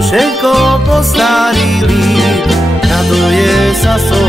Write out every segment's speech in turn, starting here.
všetko postarili. Raduje sa so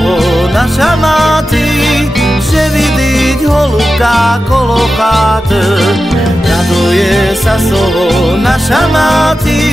naša mati, že vidieť holubka kolo cháty. Raduje sa so naša mati,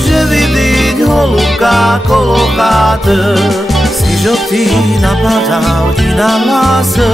že vidieť holubka kolo cháty. Si žltý napadal i na lásy,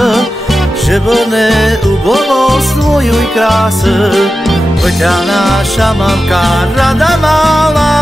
že ne ubolo svoju krásy. Veď naša mamka rada mala,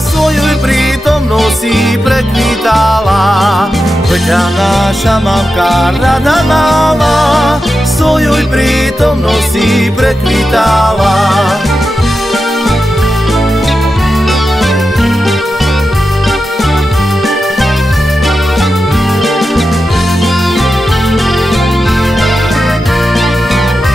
svoju prítomnosť si prekvítala. Veď naša mamka rada mala, svoju prítomnosť si prekvítala.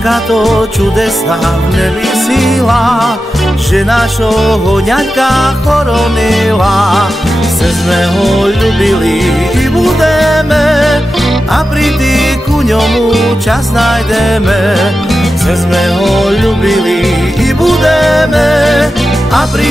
Jaká to čudesná v nebi síla, že našho hoňaťka choronila. Se sme ho ľubili i budeme, a pri ku ňomu čas najdeme. Se sme ho ľubili i budeme, a pri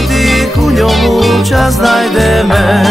ku ňomu čas najdeme.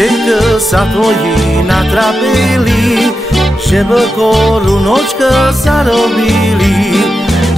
Čejka sa tvoji natrapili, že by korunočka zarobili.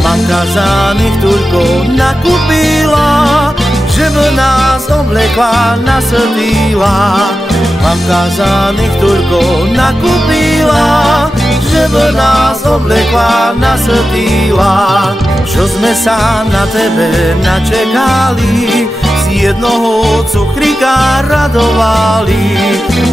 Mamka za nich toľko nakúpila, že by nás oblekla, nasadila. Mamka za nich toľko nakúpila, že by nás oblekla, nasadila. Čo sme sa na tebe načekali, jednoho cukrika radovali,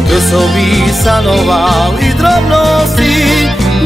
kto sobí sanoval i drobnosti,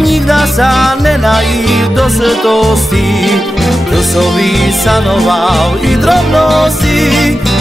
nikda sa nenají do svetosti. Kto sobí sanoval i drobnosti,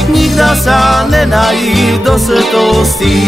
nikda sa nenají do svetosti.